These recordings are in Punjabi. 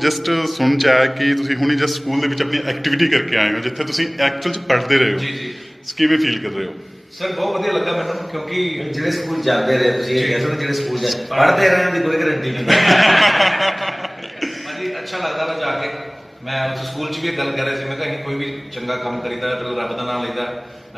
ਜਸਟ ਸੁਣ ਚ ਆਇਆ ਕਿ ਤੁਸੀਂ ਹੁਣੀ ਜਸਟ ਸਕੂਲ ਦੇ ਵਿੱਚ ਆਪਣੀ ਐਕਟੀਵਿਟੀ ਕਰਕੇ ਆਏ ਹੋ ਜਿੱਥੇ ਤੁਸੀਂ ਐਕਚੁਅਲ ਚ ਪੜ੍ਹਦੇ ਰਹੇ ਹੋ। ਜੀ ਜੀ। ਕਿਵੇਂ ਫੀਲ ਕਰ ਰਹੇ ਹੋ? ਸਰ ਬਹੁਤ ਵਧੀਆ ਲੱਗਾ ਮੈਨੂੰ ਕਿਉਂਕਿ ਜਿਹੜੇ ਸਕੂਲ ਜਾਂਦੇ ਰਹੇ ਤੁਸੀਂ ਇਹ ਕਹਿੰਦੇ ਹੋ ਜਿਹੜੇ ਸਕੂਲ ਜਾ ਪੜ੍ਹਦੇ ਰਹੇ ਦੀ ਕੋਈ ਗਾਰੰਟੀ ਨਹੀਂ। ਅੱਛਾ ਲੱਗਦਾ ਵਾ ਜਾ ਕੇ। ਮੈਂ ਸਕੂਲ 'ਚ ਵੀ ਇਹ ਗੱਲ ਕਰ ਰਿਹਾ ਸੀ ਮੈਂ ਕਿਹਾ ਅਸੀਂ ਕੋਈ ਵੀ ਚੰਗਾ ਕੰਮ ਕਰੀਦਾ ਹੈ, ਰੱਬ ਦਾ ਨਾਮ ਲਈਦਾ।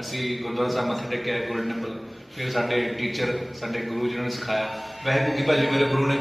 ਅਸੀਂ ਗੁਰਦੁਆਰਾ ਸਾਹਿਬ ਮੱਥਾ ਟੇਕਿਆ ਗੋਲਡਨ ਟੈਂਪਲ ਫਿਰ ਸਾਡੇ ਟੀਚਰ ਸਾਡੇ ਗੁਰੂ ਜੀ ਨੇ ਸਿਖਾਇਆ। ਵੈਸੇ ਕੁਕੀ ਭਾਜੀ ਮੇਰੇ ਗੁਰੂ ਨੇ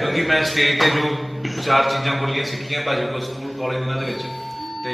ਕਿਉਂਕਿ ਮੈਂ ਸਟੇਜ ਤੇ ਜੋ ਚਾਰ ਚੀਜ਼ਾਂ ਬੋਲੀਆਂ ਸਿੱਖੀਆਂ ਭਾਜੀ ਕੋਲ ਸਕੂਲ ਕਾਲਜ ਉਹਨਾਂ ਦੇ ਵਿੱਚ। ਤੇ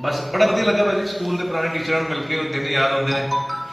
ਬਸ ਬੜਾ ਵਧੀਆ ਲੱਗਾ ਭਾਜੀ ਸਕੂਲ ਦੇ ਪੁਰਾਣੇ ਟੀਚਰਾਂ ਨੂੰ ਮਿਲ ਕੇ ਉਹ ਦਿਨ ਯਾਦ ਆਉਂਦੇ ਨੇ।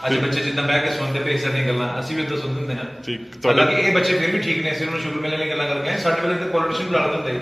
ਅੱਜ ਬੱਚੇ ਜਿੱਦਾਂ ਬਹਿ ਕੇ ਸੁਣਦੇ ਪਏ ਸਾਡੀਆਂ ਗੱਲਾਂ ਅਸੀਂ ਵੀ ਉਦੋਂ ਸੁਣਦੇ ਹੁੰਦੇ ਹਾਂ। ਠੀਕ, ਤੁਹਾਡਾ- ਹਾਲਾਂਕਿ ਇਹ ਬੱਚੇ ਫਿਰ ਵੀ ਠੀਕ ਨੇ ਅਸੀਂ ਉਹਨਾਂ ਨੂੰ ਸ਼ੁਰੂ ਮੇਲੇ ਵਾਲੀਆਂ ਗੱਲਾਂ ਕਰਕੇ ਆਏ ਸਾਡੇ ਵੇਲੇ ਤੇ ਪੋਲੀਟੀਸ਼ੀਅਨ ਬੁਲਾ ਲੈਂਦੇ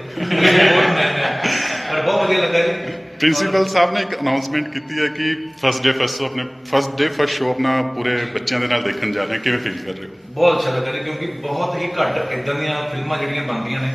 ਪਰ ਬਹੁਤ ਵਧੀਆ ਲੱਗਾ ਜੀ। ਪ੍ਰਿੰਸੀਪਲ ਸਾਹਿਬ ਨੇ ਇੱਕ ਅਨਾਉਂਸਮੈਂਟ ਕੀਤੀ ਹੈ ਕਿ ਫਸਟ ਡੇ ਫਸਟ ਸ਼ੋ ਆਪਣੇ ਫਸਟ ਡੇ ਫਸਟ ਸ਼ੋ ਆਪਣਾ ਪੂਰੇ ਬੱਚਿਆਂ ਦੇ ਨਾਲ ਦੇਖਣ ਜਾ ਰਹੇ ਹੋ। ਕਿਵੇਂ ਫੀਲ ਕਰ ਰਹੇ ਹੋ? ਬਹੁਤ ਅੱਛਾ ਲੱਗਾ ਜੀ ਕਿਉਂਕਿ ਬਹੁਤ ਹੀ ਘੱਟ ਇਦਾਂ ਦੀਆਂ ਫਿਲਮਾਂ ਜਿਹੜੀਆਂ ਬਣਦੀਆਂ ਨੇ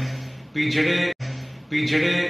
ਵੀ ਜਿਹੜੇ ਵੀ ਜਿਹੜੇ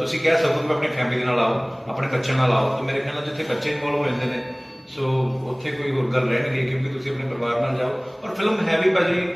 ਤੁਸੀਂ ਕਹਿ ਸਕੋ ਕਿ ਆਪਣੀ ਫੈਮਿਲੀ ਦੇ ਨਾਲ ਆਓ ਆਪਣੇ ਬੱਚਿਆਂ ਨਾਲ ਆਓ ਤੇ ਮੇਰੇ ਖਿਆਲ ਨਾਲ ਜਿੱਥੇ ਬੱਚੇ ਇਨਵੋਲਵ ਹੋ ਜਾਂਦੇ ਨੇ ਸੋ ਉੱਥੇ ਕੋਈ ਹੋਰ ਗੱਲ ਰਹਿਣਗੇ ਕਿਉਂਕਿ ਤੁਸੀਂ ਆਪਣੇ ਪਰਿਵਾਰ ਨਾਲ ਜਾਓ। ਔਰ ਫਿਲਮ ਹੈ ਵੀ ਭਾਜੀ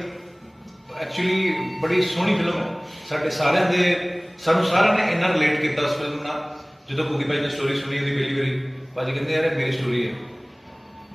ਐਕਚੁਅਲੀ ਬੜੀ ਸੋਹਣੀ ਫਿਲਮ ਹੈ। ਸਾਡੇ ਸਾਰਿਆਂ ਦੇ, ਸਾਨੂੰ ਸਾਰਿਆਂ ਨੇ ਇੰਨਾ ਰਿਲੇਟ ਕੀਤਾ ਉਸ ਫਿਲਮ ਨਾਲ। ਜਦੋਂ ਕੁਕੀ ਭਾਈ ਨੇ ਸਟੋਰੀ ਸੁਣੀ ਉਹਦੀ ਪਹਿਲੀ ਵਾਰੀ, ਭਾਜੀ ਕਹਿੰਦੇ, ਯਾਰ ਇਹ ਮੇਰੀ ਸਟੋਰੀ ਹੈ।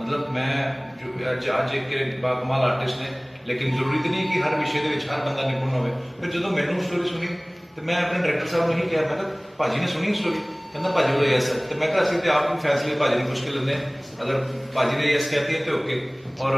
ਮਤਲਬ ਮੈਂ ਜੋ, ਅੱਜ ਅੱਜ ਇੱਕ ਬਾਗਮਾਲ ਆਰਟਿਸਟ ਨੇ, ਲੇਕਿਨ ਜ਼ਰੂਰੀ ਤਾਂ ਨਹੀਂ ਕਿ ਹਰ ਵਿਸ਼ੇ ਦੇ ਵਿੱਚ ਹਰ ਬੰਦਾ ਨਿਪੁੰਨ ਹੋਵੇ। ਫਿਰ ਜਦੋਂ ਮੈਨੂੰ ਸਟੋਰੀ ਸੁਣੀ, ਤੇ ਮੈਂ ਆਪਣੇ ਡਾਇਰੈਕਟਰ ਸਾਹਿਬ ਨੂੰ ਹੀ ਕਿਹਾ, ਮੈਂ ਕਿਹਾ, ਭਾਜੀ ਨੇ ਸੁਣੀ ਸਟੋਰੀ ਕਹਿੰਦਾ ਭਾਜੀ ਉਹ ਯੈਸ ਤੇ ਮੈਂ ਕਿਹਾ ਅਸੀਂ ਤੇ ਆਪ ਵੀ ਫੈਸਲੇ ਭਾਜੀ ਦੀ ਮੁਸ਼ਕਿਲ ਲੈਂਦੇ ਅਗਰ ਭਾਜੀ ਨੇ ਯੈਸ ਕਹਤੀ ਹੈ ਤੇ ਓਕੇ। ਔਰ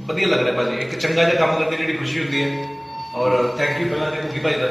ਵਧੀਆ ਲੱਗ ਰਿਹਾ ਭਾਜੀ। ਇੱਕ ਚੰਗਾ ਜਿਹਾ ਕੰਮ ਕਰਦੇ ਜਿਹੜੀ ਖੁਸ਼ੀ ਹੁੰਦੀ ਹੈ। ਔਰ ਥੈਂਕ ਯੂ ਪਹਿਲਾਂ ਤੇ ਕੁਕੀ ਭਾਜੀ ਦਾ।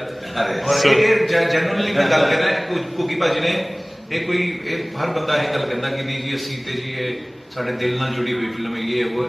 ਔਰ ਇਹ ਜੈਨੂਅਲੀ ਮੈਂ ਗੱਲ ਕਰ ਰਿਹਾ ਕੁ- ਕੁਕੀ ਭਾਜੀ ਨੇ ਇਹ ਕੋਈ ਇਹ ਹਰ ਬੰਦਾ ਇਹ ਗੱਲ ਕਹਿੰਦਾ ਕਿ ਨਹੀਂ ਜੀ ਅਸੀਂ ਤੇ ਜੀ ਇਹ ਸਾਡੇ ਦਿਲ ਨਾਲ ਜੁੜੀ ਹੋਈ ਫਿਲਮ ਹੈ ਇਹ ਉਹ।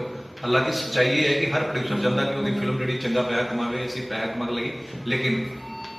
ਹਾਲਾਂਕਿ ਸੱਚਾਈ ਇਹ ਹੈ ਕਿ ਹਰ ਪ੍ਰੋਡਿਊਸਰ ਚਾਹੁੰਦਾ ਕਿ ਉਹਦੀ ਫਿਲਮ ਜਿਹੜੀ ਚੰਗਾ ਪੈਸਾ ਕਮਾਵੇ ਅਸੀਂ ਪੈਸਾ ਕਮਾ ਲਈ ਲੇਕਿਨ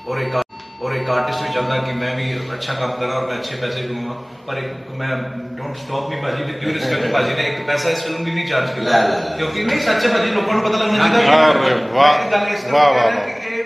ਔਰ ਇੱਕ ਔਰ ਇੱਕ ਆਰਟਿਸਟ ਵੀ ਚਾਹੁੰਦਾ ਕਿ ਮੈਂ ਵੀ ਅੱਛਾ ਕੰਮ ਕਰਾਂ ਔਰ ਮੈਂ ਅੱਛੇ ਪੈਸੇ ਕਮਾਵਾਂ। ਪਰ ਇੱਕ ਮੈਂ ਡੋਂਟ ਸਟਾਪ ਮੀ ਭਾਜੀ ਵਿਦ ਡਿਊ ਰਿਸਪੈਕਟ ਭਾਜੀ ਨੇ ਇੱਕ ਪੈਸਾ ਇਸ ਫਿਲਮ ਦੀ ਨਹੀਂ ਚਾਰਜ ਕੀਤਾ। ਕਿਉਂਕਿ ਨਹੀਂ ਸੱਚ ਭਾਜੀ ਲੋਕਾਂ ਨੂੰ ਪਤਾ ਲੱਗਣਾ ਚਾਹੀਦਾ ਅਰੇ ਵਾਹ, ਗੱਲ ਇਸ ਕਰਕੇ ਵਾਹ, ਵਾਹ, ਕਹਿ ਰਿਹਾ ਕਿ ਇਹ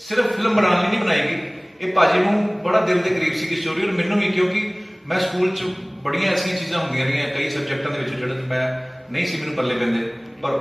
ਸਿਰਫ ਫਿਲਮ ਬਣਾਉਣ ਲਈ ਨਹੀਂ ਬਣਾਈ ਗਈ ਇਹ ਭਾਜੀ ਨੂੰ ਬੜਾ ਦਿਲ ਦੇ ਕਰੀਬ ਸੀ ਕਿ ਸਟੋਰੀ ਔਰ ਮੈਨੂੰ ਵੀ ਕਿਉਂਕਿ ਮੈਂ ਸਕੂਲ 'ਚ ਬੜੀਆਂ ਐਸੀਆਂ ਚੀਜ਼ਾਂ ਹੁੰਦੀਆਂ ਰਹੀਆਂ ਕਈ ਸਬਜੈਕਟਾਂ ਦੇ ਵਿੱਚ ਜਿਹੜੇ ਮੈਂ ਨਹੀਂ ਸੀ ਮੈਨੂੰ ਪੱਲੇ ਪੈਂਦੇ। ਪਰ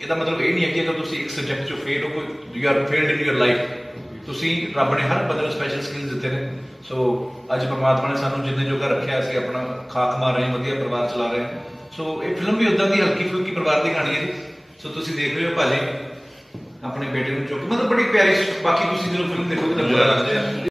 ਇਹਦਾ ਮਤਲਬ ਇਹ ਨਹੀਂ ਹੈ ਕਿ ਅਗਰ ਤੁਸੀਂ ਇੱਕ ਸਬਜੈਕਟ 'ਚੋਂ ਫੇਲ ਹੋ ਕੋਈ you are failed in your life ਤੁਸੀਂ ਰੱਬ ਨੇ ਹਰ ਬੰਦੇ ਨੂੰ ਸਪੈਸ਼ਲ ਸਕਿੱਲਸ ਦਿੱਤੇ ਨੇ। ਸੋ ਅੱਜ ਪਰਮਾਤਮਾ ਨੇ ਸਾਨੂੰ ਜਿੰਨੇ ਜੋਗਾ ਰੱਖਿਆ, ਅਸੀਂ ਆਪਣਾ ਖਾਕ ਮਾਰ ਰਹੇ ਹਾਂ, ਵਧੀਆ ਪਰਿਵਾਰ ਚਲਾ ਰਹੇ ਹਾਂ। ਸੋ ਇਹ ਫਿਲਮ ਵੀ ਉਦਾਂ ਦੀ ਹਲਕੀ ਫੁਲਕੀ ਪਰਿਵਾਰ ਦੀ ਕਹਾਣੀ ਹੈ ਜੀ। ਸੋ ਤੁਸੀਂ ਦੇਖ ਰਹੇ ਹੋ ਭਾਜੀ, ਆਪਣੇ ਬੇਟੇ ਨੂੰ ਚੁੱਕ ਮਤਲਬ ਬੜੀ ਪਿਆਰੀ, ਬਾਕੀ ਤੁਸੀਂ ਜਦੋਂ ਫਿਲਮ ਦੇਖੋਗੇ ਤਾਂ ਪਤਾ ਲੱਗ ਜਾਏਗਾ